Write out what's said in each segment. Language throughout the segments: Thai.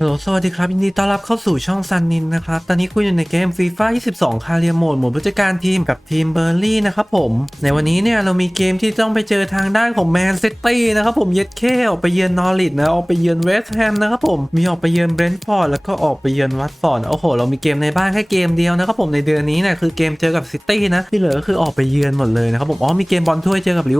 ฮัลโหลสวัสดีครับยินดีต้อนรับเข้าสู่ช่องซันนินนะครับ ตอนนี้คุณอยู่ในเกมฟีฟ่า22 คาเรียโหมดหมดผู้จัดการทีมกับทีมเบอร์ลี่นะครับผม ในวันนี้เนี่ยเรามีเกมที่ต้องไปเจอทางด้านของแมนซิตี้นะครับผมเย็ดเคออกไปเยือนนอริทนะ ออกไปเยือนเวสต์แฮมนะครับผม มีออกไปเยือนเบรนท์ฟอร์ดแล้วก็ออกไปเยือนวัตฟอร์ดโอ้โห เรามีเกมในบ้านแค่เกมเดียวนะครับผมในเดือนนี้เนี่ยคือเกมเจอกับซิตี้นะที่เหลือก็คือออกไปเยือนหมดเลยนะครับผมอ๋อมีเกมบอลถ้วยเจอกับลิเ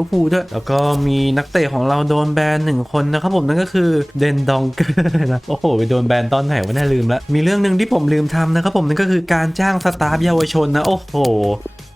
วอร์พูลด้วยแล้วก็มีนักเตะของเราโดนแบนหนึ่งคนนะครับผมนั่นก็คือเดนดองเกอร์นะโอ้โหโดนแบนตอนไหนวะน่าลืมละมีเรื่องหนึ่งที่ผมลืมทำนะครับผมนั่นก็คือการจ้างสตาฟเยาวชนนะโอ้โห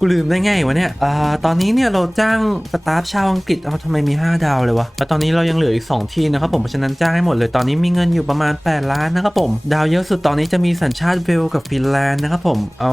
กูลืมได้ไงวะเนี่ยอ่าตอนนี้เนี่ยเราจ้างสตาฟชาวอังกฤษเอาทำไมมี 5 ดาวเลยวะแล้วตอนนี้เรายังเหลืออีก 2 ทีมนะครับผมเพราะฉะนั้นจ้างให้หมดเลยตอนนี้มีเงินอยู่ประมาณ 8 ล้านนะครับผม ดาวเยอะสุดตอนนี้จะมีสัญชาติเวลกับฟินแลนด์นะครับผมเอา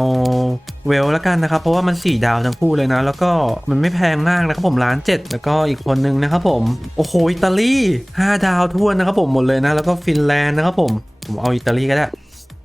เวลแล้วกันนะครับเพราะว่ามัน 4 ดาวทั้งคู่เลยนะ แล้วก็มันไม่แพงมากนะครับผมล้านเจ็ดแล้วก็อีกคนนึงนะครับผมโอ้โหอิตาลี 5 ดาวทั่วนะครับผมหมดเลยนะแล้วก็ฟินแลนด์นะครับผมผมเอาอิตาลีก็ได้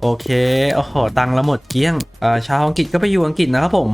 โอเคโอ้โหตังค์ละหมดเกลี้ยงอ่าชาวอังกฤษก็ไปอยู่อังกฤษนะครับผม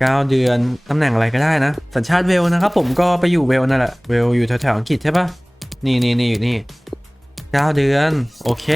9 เดือน ตำแหน่งอะไรก็ได้นะ สัญชาติเวลนะครับผมก็ไปอยู่เวลนั่นแหละ เวลอยู่แถวๆอังกฤษใช่ปะนี่นี่นี่อยู่นี่ 9 เดือน โอเค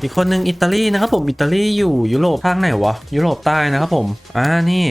อีกคนหนึ่งอิตาลีนะครับผม อิตาลีอยู่ยุโรปภาคไหนวะ ยุโรปใต้นะครับผม อ่า นี่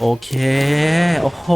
โอเค โอ้โห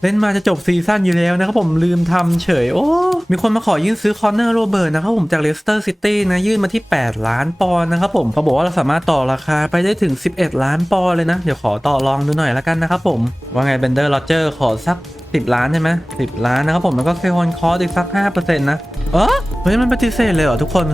เล่นมาจะจบซีซั่นอยู่แล้วนะครับผมลืมทำเฉย โอ้ มีคนมาขอยื่นซื้อคอนเนอร์โรเบิร์ตนะครับผมจากเลสเตอร์ซิตี้นะยื่นมาที่ 8 ล้านปอนด์นะครับผมเขาบอกว่าเราสามารถต่อราคาไปได้ถึง 11 ล้านปอนด์เลยนะ เดี๋ยวขอต่อรองดูหน่อยละกันนะครับผม ว่าไงเบนเดอร์โรเจอร์ขอสัก 10 ล้านใช่ไหม10ล้านนะครับผมแล้วก็เซฮอนคอร์อีกสัก5%นะเออเฮ้ยมันปฏิเสธเลยเหรอทุกคน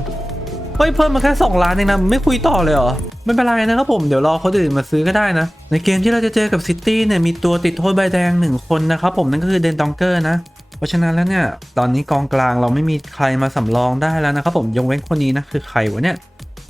เฮ้ยเพิ่มมาแค่ 2 ล้านเองนะไม่คุยต่อเลยเหรอไม่เป็นไรนะครับผมเดี๋ยวรอคนอื่นมาซื้อก็ได้นะ ในเกมที่เราจะเจอกับซิตี้เนี่ยมีตัวติดโทษใบแดง 1 คนนะครับผมนั่นก็คือเดนตองเกอร์นะ ราะฉะนั้นแล้วเนี่ยตอนนี้กองกลางเราไม่มีใครมาสำรองได้แล้วนะครับผมยกเว้นคนนี้นะคือใครวะเนี่ย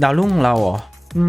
ดาวรุ่งเราเหรออื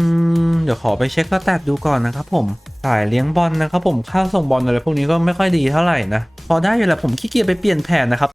มเดี๋ยวขอไปเช็คสแตทดูก่อนนะครับผมสายเลี้ยงบอลนะครับผมข้าวส่งบอลอะไรพวกนี้ก็ไม่ค่อยดีเท่าไหร่นะพอได้อยู่แหละผมขี้เกียจไปเปลี่ยนแผนนะครับ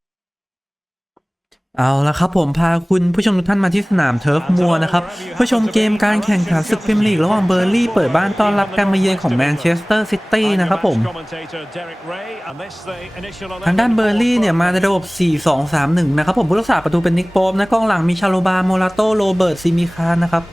เอาละครับผมพาคุณผู้ชมทุกท่านมาที่สนามเทิร์ฟมัวนะครับเพื่อชมเกมการแข่งขันศึกพรีเมียร์ลีกระหว่างเบอร์ลี่เปิดบ้านต้อนรับการมาเยือนของแมนเชสเตอร์ซิตี้นะครับผมทางด้านเบอร์ลี่เนี่ยมาในระบบ 4-2-3-1 นะครับผมผู้รักษาประตูเป็นนิกโป๊ปนะกองหลังมีชาโลบาโมราโตโรเบิร์ตซิมิคานนะครับ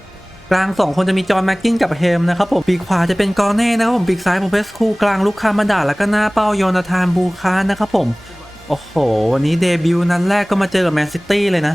กลาง 2 คนจะมีจอห์นแม็กกินกับเฮมนะครับผมปีกขวาจะเป็นกอร์เน่นะครับผมปีกซ้ายโปรเฟสคูกลางลูกคามาดาแล้วก็หน้าเป้าโยนาธานบูคานนะครับผม โอ้โห วันนี้เดบิวต์นัดแรกก็มาเจอกับแมนซิตี้เลยนะ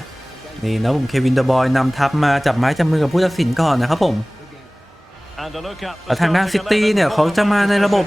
นี่นะผมเควินเดอะบอยนำทัพมาจับไม้จับมือกับผู้ตัดสินก่อนนะครับผมแล้วทางด้านซิตี้เนี่ยเขาจะมาในระบบ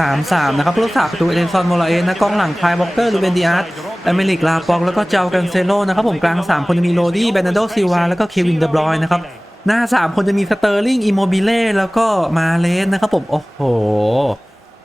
4-3-3 นะครับผู้รักษาประตูเอเดนซอนโมราเอนนะกองหลังคายวอลเกอร์ลูเบนดิอาร์ตอเมริกลาปอกแล้วก็เจ้ากันเซโลนะครับผมกลาง 3 คนจะมีโรดี้เบรนาโดซิวาแล้วก็เควินเดอะบรอยนะครับหน้า 3 คนจะมีสเตอร์ลิงอิโมบิเล่แล้วก็มาเลนนะครับผม โอ้โห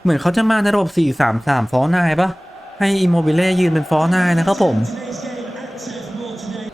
เหมือนเขาจะมาในระบบ 4-3-3ฟอร์นายปะ ให้อิโมบิเล่ยืนเป็นฟอร์นายนะครับผม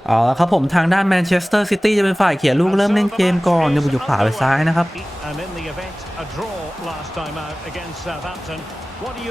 เอาละครับผมทางด้านแมนเชสเตอร์ซิตี้จะเป็นฝ่ายเขียนลูกเริ่มเล่นเกมก่อนเดี๋ยวผมอยู่ขวาไปซ้ายนะครับ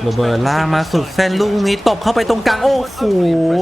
โรเบิร์ตล่ากมาสุดเส้นลูกนี้ตบเข้าไปตรงกลาง โอ้โห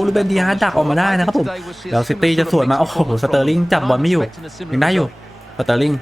ลูเบนดิอาร์ดักออกมาได้นะครับผมแล้วซิตี้จะสวนมา โอ้โหสเตอร์ลิงจับบอลไม่อยู่ยังได้อยู่สเตอร์ลิง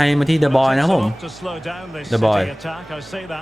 ให้มาที่เดอะบอยนะครับผม The boy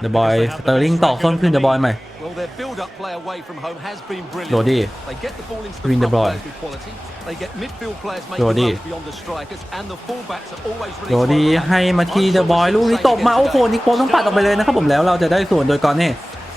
The Boy สเตอร์ลิงต่อส้นขึ้นเดอะบอยใหม่ Well, their build-up play away from home has been brilliant. โรดี้ They get the ball into Kevin the De front Bruyne. players with quality. They get midfield players making Rodri. runs beyond the strikers, and the fullbacks are always ready โร to ดี overlap. ให้มาที่เดอะบอยลูกนี้ตบมาโอ้โหนิโก้ต้องปัดออกไปเลยนะครับผมแล้วเราจะได้ส่วนโดยกอนเน่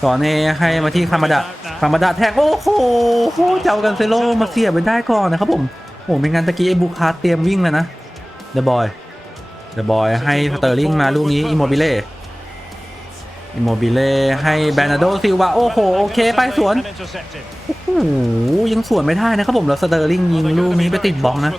กอนเน่ให้มาที่คามาดะคามาดะแทงโอ้โหเจ้ากันเซโลมาเสียบไปได้ก่อนนะครับผมโอ้โหไม่งั้นตะกี้ไอ้บูคาร์เตรียมวิ่งแล้วนะเดอะบอย เดอะบอยให้สเตอร์ลิงมาลูกนี้อิโมบิเล่อิโมบิเล่ให้แบรนาโดซิลวาโอ้โห โอเค ไปสวน โอ้โห ยังสวนไม่ได้นะครับผมแล้วสเตอร์ลิงยิงลูกนี้ไปติดบล็อกนะ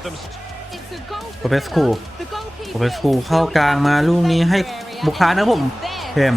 โปเฟสคูโปเฟสคูเข้ากลางมาลูกนี้ให้บุคคานะผมเทม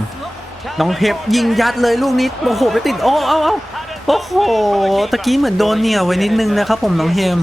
น้องเทปยิงยัดเลยลูกนี้โอ้โหไปติดโอ้เอาเอาโอ้โหตะกี้เหมือนโดนเหนี่ยวไว้นิดนึงนะครับผมน้องเทม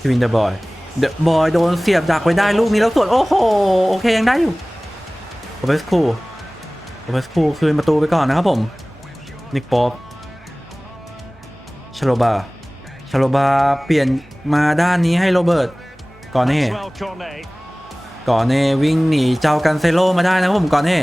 ทวินเดอะบอย เดอะบอยโดนเสียบดักไว้ได้ลูกนี้แล้วส่วนโอ้โหโอเคยังได้อยู่โปรเฟสคูโปรเฟสคูคืนประตูไปก่อนนะครับผมนิกป๊อปชโลบาชโลบาเปลี่ยนมาด้านนี้ให้โรเบิร์ตก่อนนี่ก่อนเน่วิ่งหนีเจ้ากันเซโลมาได้นะครับผมก่อนเน่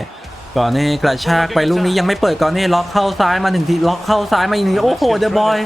ก่อนเน่กระชากไปลูกนี้ยังไม่เปิดก่อนเน่ล็อกเข้าซ้ายมาหนึ่งทีล็อกเข้าซ้ายมาอีกหนึ่งทีโอ้โหเดอะบอย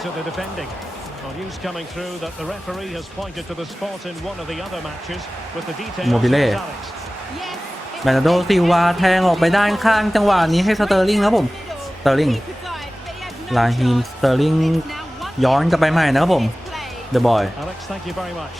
news coming through that the referee has pointed to the spot in one of the other matches with the details. Immobile. Alex. Yes. แบรนาโดซิลวาแทงออกไปด้านข้างจังหวะนี้ให้สเตอร์ลิงครับผมสเตอร์ลิงลาฮีมสเตอร์ลิงย้อนกลับไปใหม่นะครับผมเดอะบอย Alex, thank you very much.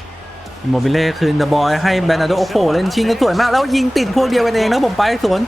อิโมบิเล่คืนเดอะบอยให้แบรนาโดโอ้โหเล่นชิงกันสวยมาก แล้วยิงติดพวกเดียวกันเองนะครับผมไปสวน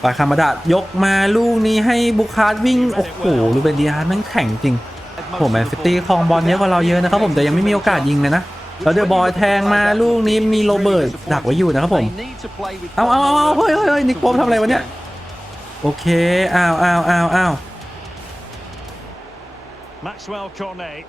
ไปคามาดะยกมาลูกนี้ให้บุคาร์ดวิ่ง โอ้โหลูเบนดีอาร์แม่งแข็งจริง ผมแมนซิตี้ครองบอลเยอะกว่าเราเยอะนะครับผมแต่ยังไม่มีโอกาสยิงเลยนะแล้วเดอะบอยแทงมาลูกนี้มีโรเบิร์ตดักไว้อยู่นะครับผม They need to play with เอาเอาเอาเอาเฮ้ยเฮ้ยเฮ้ยนิกโป๊ปทำอะไรวะเนี่ยโอเคอ้าวอ้าวอ้าวอ้าว Maxwell Cornet.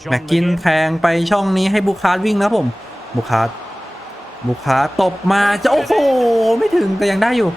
John แม็กกิน McGinn. แทงไปช่องนี้ให้บุคาร์ดวิ่งนะครับผมบุคาร์ดบุคาร์ดตบมาจะโอ้โหไม่ถึงแต่ยังได้อยู่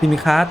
ดิมิคาร์ด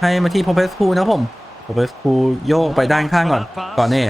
ให้มาที่โพเปสคูนะครับผม โพเปสคูโยกไปด้านข้างก่อน ก่อนเน่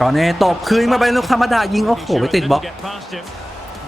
ก่อนเน่ตบคืนมาไปลูกธรรมดายิง โอ้โห ไปติดบล็อก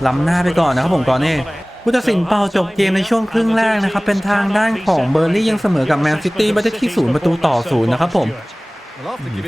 ล้ำหน้าไปก่อนนะครับผมก่อนเน่ผู้ตัดสินเป่าจบเกมในช่วงครึ่งแรกนะครับ เป็นทางด้านของเบอร์ลี่ยังเสมอกับแมนซิตี้มาได้ที่ศูนย์ประตูต่อศูนย์นะครับผม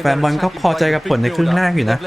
แฟนบอลก็พอใจกับผลในครึ่งแรกอยู่นะ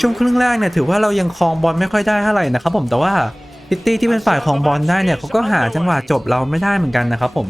ช่วงครึ่งแรกเนี่ยถือว่าเรายังครองบอลไม่ค่อยได้เท่าไหร่นะครับผมแต่ว่า ซิตี้ที่เป็นฝ่ายครองบอลได้เนี่ยเขาก็หาจังหวะจบเราไม่ได้เหมือนกันนะครับผม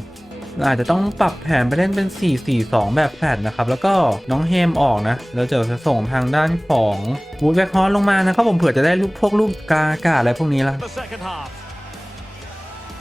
อาจจะต้องปรับแผนไปเล่นเป็น 4-4-2 แบบแผนนะครับ แล้วก็น้องเฮมออกนะ แล้วเดี๋ยวจะส่งทางด้านของวูดแบ็คฮอร์ลงมานะครับผมเผื่อจะได้ลูกพวกลูกกากาอะไรพวกนี้ละ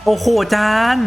โอ้โหจาน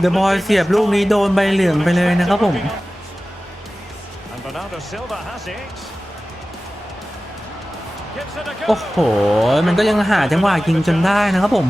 เดอะบอยเสียบลูกนี้โดนใบเหลืองไปเลยนะครับผม โอ้โห มันก็ยังหาจังหวะยิงจนได้นะครับผม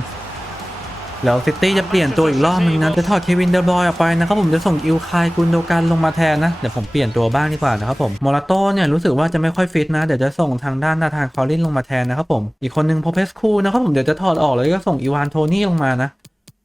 แล้วซิตี้จะเปลี่ยนตัวอีกรอบนึงนะ จะถอดเควินเดอร์บอยออกไปนะครับผม จะส่งอิลคายกุนโดกันลงมาแทนนะ เดี๋ยวผมเปลี่ยนตัวบ้างดีกว่านะครับผมโมราโต้เนี่ยรู้สึกว่าจะไม่ค่อยฟิตนะ เดี๋ยวจะส่งทางด้านนาธานคอลลินลงมาแทนนะครับผม อีกคนนึงโพเพสคูนะครับผม เดี๋ยวจะถอดออกแล้วก็ส่งอีวานโทนี่ลงมานะ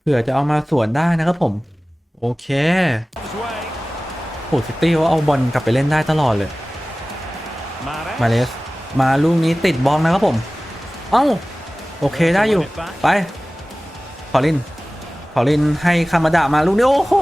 เผื่อจะเอามาสวนได้นะครับผม โอเคโอ้ซิตี้ว่าเอาบอลกลับไปเล่นได้ตลอดเลย มาเลส มาลูกนี้ติดบอลนะครับผม เอ้า โอเคได้อยู่ ไปคอลินคอลินให้คามาดะมาลูกนี้ โอ้โห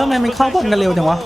ทำไมมันเข้าบอลกันเร็วจังวะ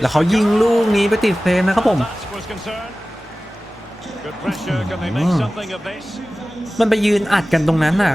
แล้วเขายิงลูกนี้ไปติดเฟรมนะครับผม มันไปยืนอัดกันตรงนั้นน่ะ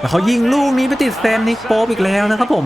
แล้วเขายิงลูกนี้ไปติดเฟรมนิกโป๊ปอีกแล้วนะครับผม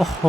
โอ้โห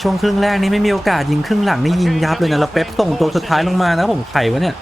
ช่วงครึ่งแรกนี้ไม่มีโอกาสยิงครึ่งหลังนี่ยิงยับเลยนะ แล้วเป๊ปส่งตัวสุดท้ายลงมานะผมไขวะเนี่ย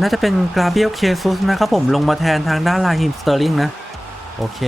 น่าจะเป็นกราเบียลเคซุสนะครับผมลงมาแทนทางด้านลายฮิมสเตอร์ลิงนะ โอเค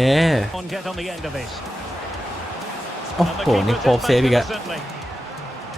โอ้โหนิก keeper's โป๊ป in เซฟอีกอะ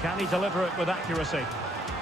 Can he deliver it with accuracy?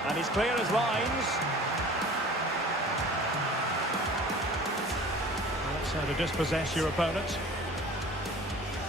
And he's clear as lines. That's how to dispossess your opponent.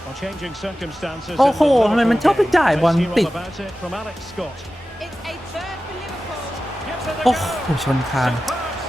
Well, changing circumstances. โอ้โห in the ทำไมมัน Liverpool ชอบไป game. จ่ายบอล Let's hear all ติด about it from Alex Scott. It's a third for Liverpool. Gives it a โอ้ go. โหชนคาน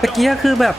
ตะกี้คือแบบ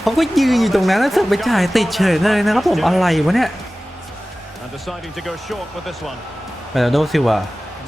เขาก็ยืนอยู่ตรงนั้นแล้วสึกไปจ่ายติดเฉยเลยนะครับผมอะไรวะเนี่ย And deciding to go short with this one. แบรโดซิลวา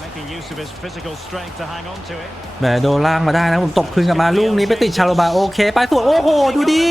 Making use of his physical strength to hang on to it. แบรโดล่างมาได้นะผมตบคืนกลับมาลูกนี้ไปติดชาโลบาโอเค ไปสวยโอ้โห ดูดิ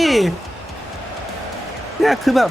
เนี่ยคือแบบ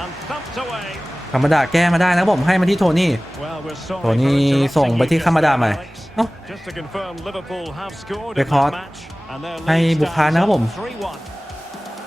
And thumped away. ธรรมดาแก้มาได้นะผมให้มาที่โทนี่ Well, we're sorry โทนี่ for interrupting ส่งไปที่ you คามาดา just ใหม่ there, Alex. เอ้า Just to confirm, Liverpool have scored in เรคคอร์ด this match, and their ให้ lead บุคคา stands นะครับผม up 3-1.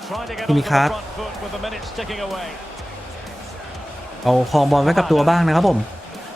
Trying to get ที่มี onto คาร์ด the front foot with the minutes ticking away. เอาครองบอลไว้กับตัวบ้างนะครับผม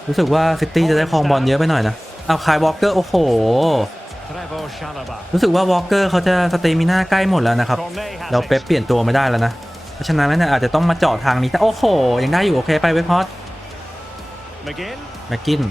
รู้สึกว่าซิตี้จะได้ครองบอลเยอะไปหน่อยนะเอาคายวอลเกอร์โอ้โห Trevor Chalobah. รู้สึกว่าวอลเกอร์เขาจะสเตมิน่าใกล้หมดแล้วนะครับ Cornet has เรา it. เป๊ปเปลี่ยนตัวไม่ได้แล้วนะเพ ราะฉะนั้นแล้วเนี่ยอาจจะต้องมาเจาะทางนี้แต่โอ้โห ยังได้อยู่โอเคไปเวคฮอต McGinn. แม็กกิน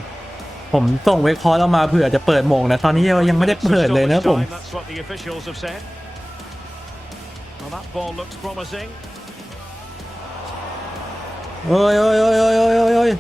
ผมส่งเวคฮอตเอามาเผื่อจะเปิดโมงนะตอนนี้ยังไม่ได้เปิดเลยนะผม That's what the officials have said. Well, that ball looks promising. เอ้ยเอ้ยเอ้ยเอ้ยเอ้ยเอ้ยเอ้ย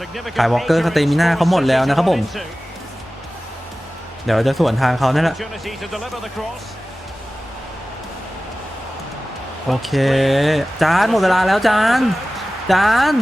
Significant ขาย วอลเกอร์ danger สเตมิน่า in เขาหมดแล้วนะครับผม into. เดี๋ยวจะสวนทางเขานั่นแหละ โอเค จานหมดเวลาแล้วจาน จาน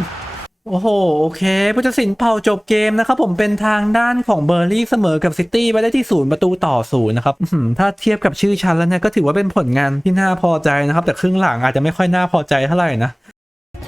โอ้โห โอเคผู้ตัดสินเป่าจบเกมนะครับ ผมเป็นทางด้านของเบอร์ลี่เสมอกับซิตี้ไปได้ที่ศูนย์ประตูต่อศูนย์นะครับถ้าเทียบกับชื่อชั้นแล้วเนี่ยก็ถือว่าเป็นผลงานที่น่าพอใจนะครับ แต่ครึ่งหลังอาจจะไม่ค่อยน่าพอใจเท่าไหร่นะ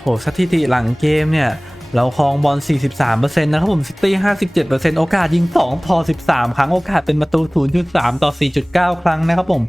โหสถิติหลังเกมเนี่ยเราครองบอล 43%นะครับผมซิตี้57%โอกาสยิง 2 พอ 13 ครั้ง โอกาสเป็นประตู 0.3 ต่อ 4.9 ครั้งนะครับผม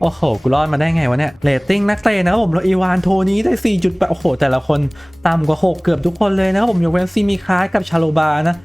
โอ้โห กูรอดมาได้ไงวะเนี่ยเรตติ้งนักเตะนะครับผมเราอีวานโทนี้ได้ 4.8 โอ้โห แต่ละคนต่ำกว่า 6 เกือบทุกคนเลยนะครับผมยกเว้นซีมีคลาสกับชาโลบานะ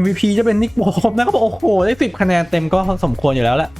MVP จะเป็นนิกโบมนะครับโอ้โห ได้ 10 คะแนนเต็มก็สมควรอยู่แล้วแหละ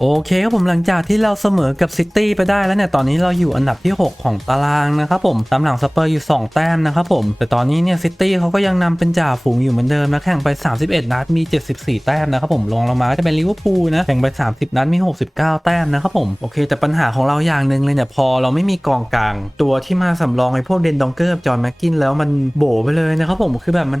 โอเคครับผมหลังจากที่เราเสมอกับซิตี้ไปได้แล้วเนี่ยตอนนี้เราอยู่อันดับที่ 6 ของตารางนะครับผมตามหลังสเปอร์อยู่ 2 แต้มนะครับผมแต่ตอนนี้เนี่ยซิตี้เขาก็ยังนำเป็นจ่าฝูงอยู่เหมือนเดิมนะแข่งไป 31 นัดมี 74 แต้มนะครับผมลงลงมาก็จะเป็นลิเวอร์พูลนะแข่งไป 30 นัดมี 69 แต้มนะครับผมโอเค แต่ปัญหาของเราอย่างหนึ่งเลยเนี่ยพอเราไม่มีกองกลาง ตัวที่มาสำรองไอ้พวกเดนดองเกอร์กับจอห์นแม็กกินแล้วมันโบไปเลยนะครับผมคือแบบมัน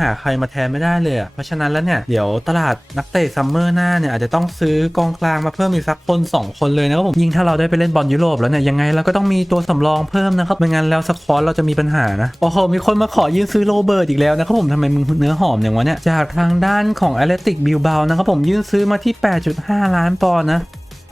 หาใครมาแทนไม่ได้เลยเพราะฉะนั้นแล้วเนี่ยเดี๋ยวตลาดนักเตะซัมเมอร์หน้าเนี่ยอาจจะต้องซื้อกองกลางมาเพิ่มอีกสักคน 2 คนเลยนะครับผมยิ่งถ้าเราได้ไปเล่นบอลยุโรปแล้วเนี่ยยังไงเราก็ต้องมีตัวสำรองเพิ่มนะครับไม่งั้นแล้วสควอตเราจะมีปัญหานะโอ้โหมีคนมาขอยืนซื้อโรเบิร์ตอีกแล้วนะครับผมทำไมมึงเนื้อหอมอย่างวะเนี่ยจากทางด้านของแอตเลติกบิลบานะครับผมยื่นซื้อมาที่ 8.5 ล้านปอนด์นะ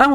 เอ้า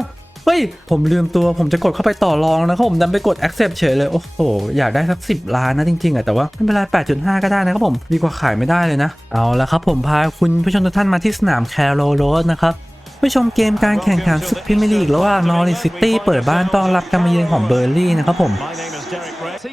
เฮ้ย ผมลืมตัวผมจะกดเข้าไปต่อรองนะครับผมดันไปกด accept เฉยเลย โอ้โห อยากได้สัก 10 ล้านนะจริง ๆอะแต่ว่าไม่เป็นไร 8.5 ก็ได้นะครับผม ดีกว่าขายไม่ได้เลยนะ เอาละครับผมพาคุณผู้ชมทุกท่านมาที่สนามแคโรโรสนะครับ ไปชมเกมการแข่งขันศึกพรีเมียร์ลีกระหว่างนอริซิตี้เปิดบ้านต้อนรับการมาเยือนของเบอร์ลี่นะครับผม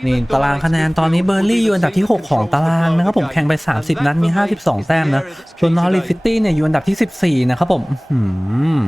นี่ตารางคะแนนตอนนี้เบอร์ลี่อยู่อันดับที่ 6 ของตารางนะครับผมแข่งไป 30 นัดมี 52 แต้มนะส่วนนอริซิตี้เนี่ยอยู่อันดับที่ 14 นะครับผมอื้อหือ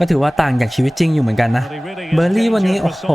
ก็ถือว่าต่างจากชีวิตจริงอยู่เหมือนกันนะ เบอร์ลี่วันนี้ โอ้โห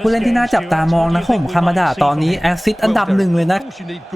ผู้เล่นที่น่าจับตามองนะผมคามาดาตอนนี้แอสซิสอันดับหนึ่งเลยนะ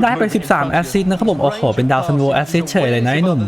ได้ไป 13 แอสซิสนะครับผม โอ้โห เป็นดาวซันโวแอสซิสเฉยเลยนะไอ้หนุ่ม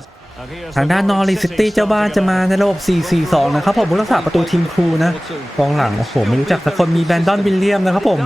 ทางด้านนอริซิตี้เจ้าบ้านจะมาในระบบ 4-4-2 นะครับผมผู้รักษาประตูทีมครูนะกองหลัง โอ้โห ไม่รู้จักสักคนมีแบรนดอนวิลเลียมนะครับผม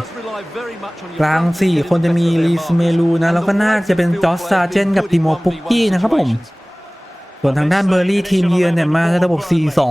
กลาง 4 คนจะมีลีสเมลูนะ แล้วก็น่าจะเป็นจอร์จซาเจนกับติโมปุกกี้นะครับผม ส่วนทางด้านเบอร์ลี่ทีมเยือนเนี่ยมาในระบบ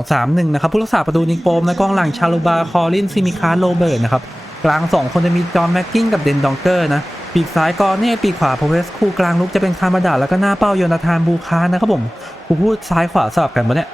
4-2-3-1 นะครับผู้รักษาประตูนิกโปมนะกองหลังชาลูบาคอลินซิมิคาร์โรเบิร์ตนะครับกลาง 2 คนจะมีจอห์นแม็กกินกับเดนดองเกอร์นะ ปีกซ้ายกอนเนี่ยปีกขวาโพเวสคู่กลางลุกจะเป็นคามาดาแล้วก็หน้าเป้าโยนาธานบูคานะครับผมกูพูดซ้ายขวาสลับกันปะเนี่ย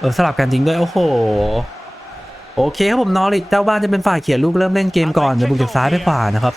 เออสลับกันจริงด้วย โอ้โห โอเคครับผมนอริทเจ้าบ้านจะเป็นฝ่ายเขียนลูกเริ่มเล่นเกมก่อนจะบุกจากซ้ายไปขวานะครับ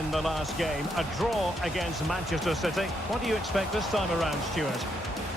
in the last game, a draw against Manchester City. What do you expect this time around, Stuart?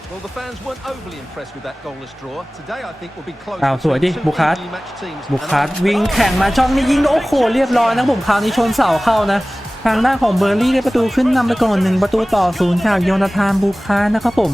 Well, the fans weren't overly impressed with that goalless draw. Today, I think will be close. อ้าวสวยดิ between two บุคาร์ evenly matched teams. บุ And คาร์ I วิ่งแข่งมาช่องนี้ยิงโอ้โหเรียบร้อยนะผมคราวนี้ชนเสาเข้านะ ทางด้านของเบอร์ลี่ได้ประตูขึ้นนำไปก่อนหนึ่งประตูต่อศูนย์จากโยนาธานบูคาร์นะครับผม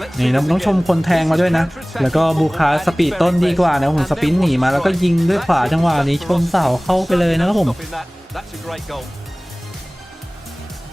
Let's นี่ see นะ this ต้องชม again. คนแทงมาด้วยนะ แล้วก็บูคาร์สปีดต้นดีกว่านะผมสปรินต์หนีมาแล้วก็ยิงด้วยขวาจังหวะนี้ชนเสาเข้าไปเลยนะครับผม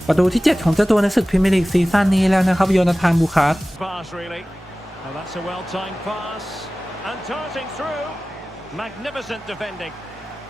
ประตูที่ 7 ของเจ้าตัวในศึกพรีเมียร์ลีกซีซั่นนี้แล้วนะครับโยนาธานบูคาร์ Pass, really. Now that's a well-timed pass. And darting through. Magnificent defending.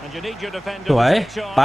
And you need your defender สวย to take charge. ไป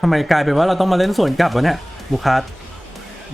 ทำไมกลายเป็นว่าเราต้องมาเล่นสวนกลับวะเนี่ยบูคาร์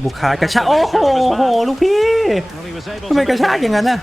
บูคาร์กระชากโอ้โหโอ้โหลูกพี่ Well, he was able ทำไม to กระชากอย่างนั้นน่ะ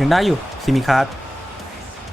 ยังได้อยู่ซิมิคาร์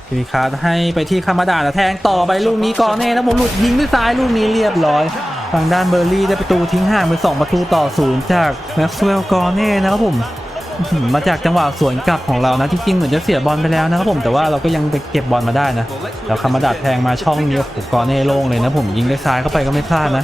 ซิมิคาร์ให้ไปที่คามาดาแล้วแทงต่อไปลูกนี้ก่อนแน่แล้วผมหลุดยิงด้วยซ้ายลูกนี้เรียบร้อย ทางด้านเบอร์ลี่ได้ประตูทิ้งห่างไป2ประตูต่อศูนย์จากแม็กซ์เวลล์กอร์เน่นะครับผมมาจากจังหวะสวนกลับของเรานะที่จริงเหมือนจะเสียบอลไปแล้วนะครับผมแต่ว่าเราก็ยังไปเก็บบอลมาได้นะแล้วคามาดาแทงมาช่องนี้โอ้โหกอร์เน่โล่งเลยนะผมยิงด้วยซ้ายเข้าไปก็ไม่พลาดนะ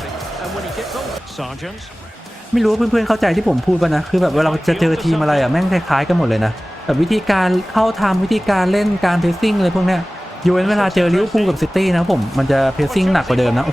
ไม่รู้เพื่อนๆเข้าใจที่ผมพูดป่ะนะคือแบบเวลาจะเจอทีมอะไรอะแม่งคล้ายๆกันหมดเลยนะแบบวิธีการเข้าทำวิธีการเล่นการเพรสซิ่งอะไรพวกเนี้ยยกเว้นเวลาเจอลิเวอร์พูลกับซิตี้นะผมมันจะเพรสซิ่งหนักกว่าเดิมนะ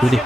ดูดิ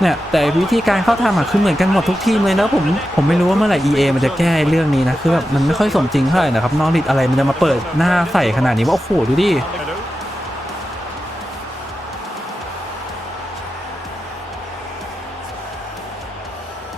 เนี่ยแต่วิธีการเข้าทำอะคือเหมือนกันหมดทุกทีมเลยนะผมผมไม่รู้ว่าเมื่อไหร่ EA มันจะแก้เรื่องนี้นะคือแบบมันไม่ค่อยสมจริงเท่าไหร่นะครับนอริดอะไรมันจะมาเปิดหน้าใส่ขนาดนี้ว่าโอ้โหดูดิ Alou.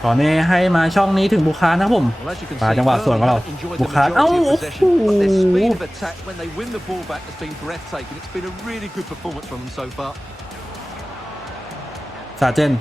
ตอนนี้ให้มาช่องนี้ถึงบุคานะครับผม Well, as you can มา see, จังหวะสวนของเรา Burnley enjoyed the บุคาร์ majority เอ้า of โอ้ possession, โห ซาเจน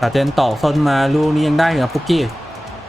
ซาเจนต่อส้นมาลูกนี้ยังได้อยู่นะปุกกี้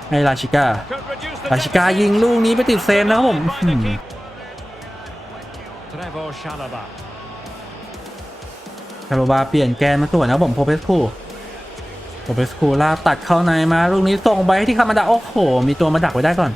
ให้ราชิก้า Could reduce the ราชิกายิงลูกนี้ไปติดเซฟนะครับผม By อื the ม keeper. Trevor Chalobah. คาโรบาเปลี่ยนแกนมาส่วนนะครับผมโพเปสคูโอเปสคูลากตัดเข้าในมาลูกนี้ส่งไปให้ที่คามาดาโอ้โห มีตัวมาดักไว้ได้ก่อน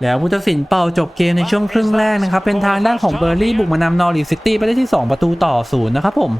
แล้วผู้ตัดสินเป่าจบเกมในช่วงครึ่งแรกนะครับ เป็นทางด้านของเบอร์ลี่บุกมานำนอริซิตี้ไปได้ที่ 2 ประตูต่อศูนย์นะครับผม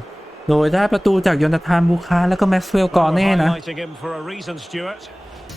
โดยได้ประตูจากยอนทานบูคาแล้วก็แม็กซ์เวลกอร์เน่นะ Highlighting him for a reason, Stuart.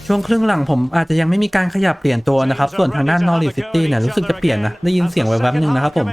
ช่วงครึ่งหลังผมอาจจะยังไม่มีการขยับเปลี่ยนตัวนะครับ ส่วนทางด้านนอริซิตี้เนี่ยรู้สึกจะเปลี่ยนนะ ได้ยินเสียงแวบๆหนึ่งนะครับผม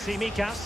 Tsimikas.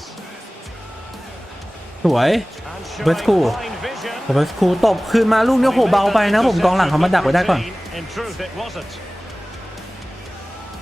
สวย And Let's showing go. fine vision. โอเปสคูตบคืนมาลูกนี้โอ้โหเบาไปนะผมกองหลังเขามาดักไว้ได้ก่อน In truth, it wasn't.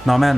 นอร์แมน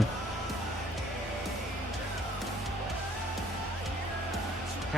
แ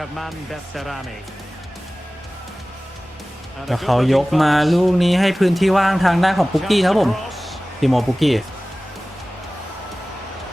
ล้ว good เขายก looking มา pass. ลูกนี้ให้พื้นที่ว่างทางด้านของปุกกี้นะครับผม Chance across. ติโมปุกกี้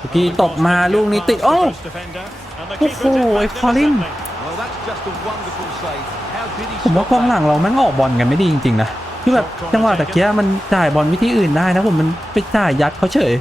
ปุกกี้ตบมาลูกนี้ติดโอ้ First defender. And the โอ้ keeper โห did ไอ้คอลิน magnificently. Well, that's just a wonderful save. How did he ผมว่า stop กองห that? ลังเราแม่งออกบอลกันไม่ดีจริงๆนะคือแบบจังหวะตะเกียมันจ่ายบอลวิธีอื่นได้นะผมมันไปจ่ายยัดเขาเฉย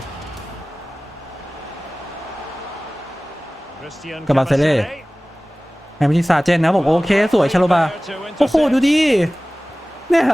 Christian กับบาเซเล่ Kabasele. ให้ไปที่ซาเจนนะครับผมโอเค สวยชาโลบาโอ้โหดูดิเนี่ย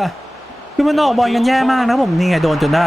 คือมันออกบอลกันแย่มากนะผมนี่ไงโดนจนได้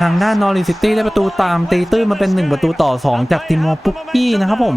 ทางด้านนอริซิตี้ได้ประตูตามตีตื้นมาเป็น 1 ประตูต่อ 2 จากติโมปุกกี้นะครับผม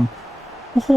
โอ้โห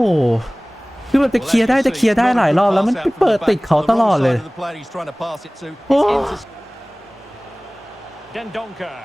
คือแบบจะเคลียร์ได้จะเคลียร์ได้หลายรอบแล้วมันไปเปิดติดเขาตลอดเลยโอ้ Dendonker.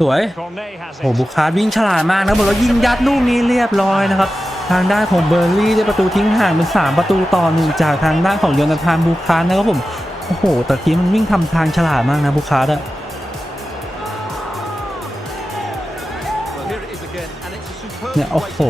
สวย Cornet has โอ้ it. บุคาร์วิ่งฉลาดมากนะผมแล้วยิงยัดลูกนี้เรียบร้อยนะครับ ทางด้านของเบอร์ลี่ได้ประตูทิ้งห่างเป็น 3 ประตูต่อหนึ่งจากทางด้านของโยนาธานบูคาร์นะครับผม โอ้โหแต่ทีมันวิ่งทำทางฉลาดมากนะบูคาร์อะเนี่ยโอ้โห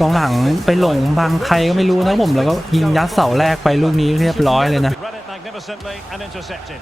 กองหลังไปหลงบางใครก็ไม่รู้นะผมแล้วก็ยิงยัดเสาแรกไปลูกนี้เรียบร้อยเลยนะ Read it magnificently and intercepted.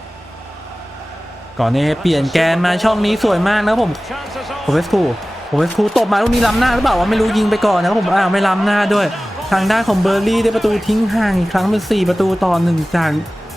ก่อนนี้เปลี่ยนแกนมาช่องนี้สวยมากนะครับผม Chances โอ on. เวสคู โอเวสคูตบมาลูกนี้ล้ำหน้าหรือเปล่าวะไม่รู้ยิงไปก่อนนะครับผมอ้าวไม่ล้ำหน้าด้วย ทางด้านของเบอร์ลี่ได้ประตูทิ้งห่างอีกครั้งเป็น 4 ประตูต่อหนึ่งจาก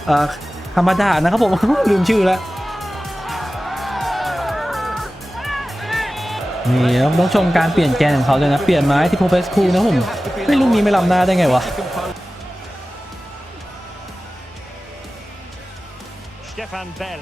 เอ่อธรรมดานะครับผมลืมชื่อแล้วนี่ต้องต้องชมการเปลี่ยนแกนของเขาเลยนะ เปลี่ยนไม้ที่โพเวสคูนะผมไม่ลูกนี้ไม่ล้ำหน้าได้ไงวะ Stefan Bell.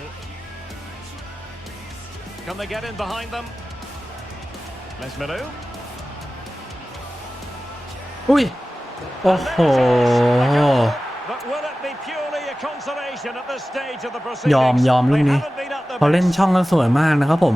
Can they get in behind them? Les Milou. อุ้ย โอ้โห But will it be purely a consolation at this stage of the proceedings? ยอมยอมลูก They นี้ haven't been at their เขาเล่น best. ช่องกันสวยมากนะครับผม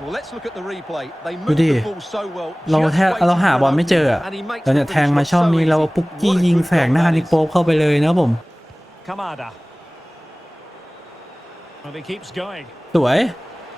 Well, let's look at the replay. They ดู moved ดิ the ball so well. เรา just แทบ waiting เราหา for บอล an ไม่เจอ opening, อะ and he makes แล้วเนี่ย the แทงมา finish ช่อง look so นี้เรา easy. ปุกกี้ What a ยิง good แฝง goal หน้า that นิ is. โป๊ปเข้าไปเลยนะครับผม Kamada. And he keeps going. สวย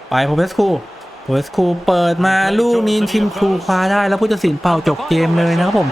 ไปโพเวสคูโพ เวิร์สคูเปิดมาลูกนี้ทีมครูคว้าได้แล้วผู้ตัดสินเป่าจบเกมเลยนะครับผม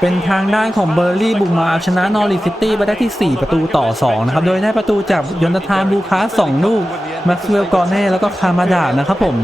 เป็นทางด้านของเบอร์ลี่บุกมาเอาชนะนอริซิตี้ไปได้ที่ 4 ประตูต่อ 2 นะครับ โดยได้ประตูจากยนทานบูคาส2ลูกแม็กซ์เวลกอร์เน่แล้วก็คามาดานะครับผม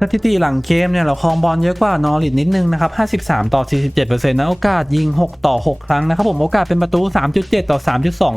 สถิติหลังเกมเนี่ยเราครองบอลเยอะกว่านอริดนิดนึงนะครับ 53 ต่อ 47%นะโอกาสยิง 6 ต่อ 6 ครั้งนะครับผมโอกาสเป็นประตู 3.7 ต่อ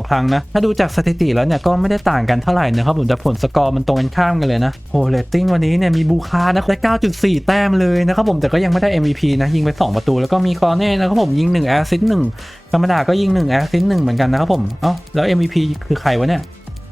3.2 ครั้งนะ ถ้าดูจากสถิติแล้วเนี่ยก็ไม่ได้ต่างกันเท่าไหร่นะครับผมแต่ผลสกอร์มันตรงกันข้ามกันเลยนะโหเรตติ้งวันนี้เนี่ยมีบูคานะได้ 9.4 แต้มเลยนะครับผมแต่ก็ยังไม่ได้ MVP นะยิงไป 2 ประตู แล้วก็มีกอร์เน่นะครับผมยิง1แอสซิสต์1ธรรมดาก็ยิง1แอสซิสต์1เหมือนกันนะครับผมเอ้าแล้ว MVP คือใครวะเนี่ย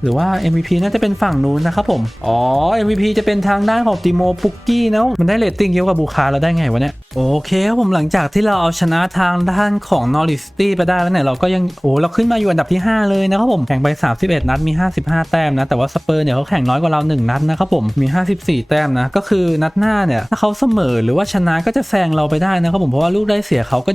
หรือว่า MVP น่าจะเป็นฝั่งนู้นนะครับผม อ๋อ MVP จะเป็นทางด้านของติโมปุกกี้นะมันได้เรตติ้งเยอะกว่าบูคาแล้วได้ไงวะเนี่ย โอเคครับผมหลังจากที่เราเอาชนะทางด้านของนอริสตี้ไปได้แล้วเนี่ย เราก็ยัง โอ้ เราขึ้นมาอยู่อันดับที่ 5 เลยนะครับผม แข่งไป 31 นัดมี 55 แต้มนะ แต่ว่าสเปอร์เนี่ยเขาแข่งน้อยกว่าเรา 1 นัดนะครับผม มี 54 แต้มนะ ก็คือนัดหน้าเนี่ย ถ้าเขาเสมอหรือว่าชนะก็จะแซงเราไปได้นะครับผม เพราะว่าลูกได้เสียเขาก็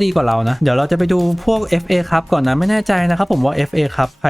ดีกว่าเรานะ เดี๋ยวเราจะไปดูพวก FA ครับก่อนนะ ไม่แน่ใจนะครับผมว่า FA ครับใคร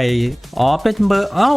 อ๋อ เป็นเบอร์ เอ้า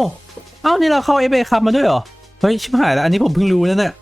เอ้านี่เราเข้า FA คัพมาด้วยเหรอ เฮ้ย ชิบหายแล้ว อันนี้ผมเพิ่งรู้นั่นแหละ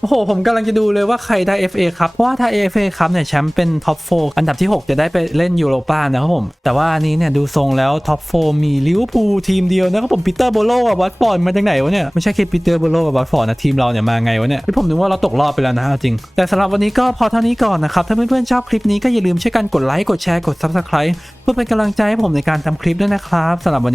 โอ้โห ผมกำลังจะดูเลยว่าใครได้ FA ครับ เพราะว่าถ้า FA ครับเนี่ยแชมป์เป็นท็อป 4 อันดับที่ 6 จะได้ไปเล่นยูโรปานะครับผม แต่ว่านี้เนี่ยดูทรงแล้วท็อป 4 มีลิเวอร์พูลทีมเดียวนะครับผมปีเตอร์โบโลกับวัตฟอร์ดมาจากไหนวะเนี่ย ไม่ใช่แค่ปีเตอร์โบโลกับวัตฟอร์ดนะทีมเราเนี่ยมาไงวะเนี่ยที่ผมนึกว่าเราตกรอบไปแล้วนะจริง แต่สำหรับวันนี้ก็พอเท่านี้ก่อนนะครับ ถ้าเพื่อนๆชอบคลิปนี้ก็อย่าลืมช่วยกันกดไลค์กดแชร์กด Subscribe เพื่อเป็นกำลังใจให้ผมในการทำคลิปด้วยนะครับสำหรับวัน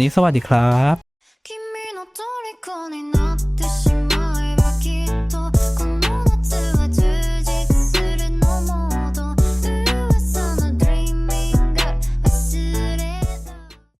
นี้สวัสดีครับ